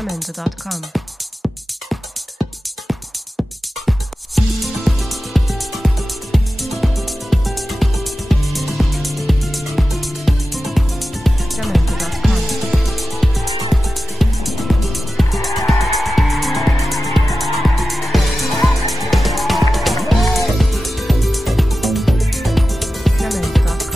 Sacramento.com.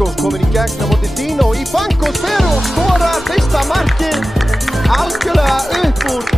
Íbankos komin í gegn á móti Dino Íbankos fer og skorar fyrsta markið algjörlega upp úr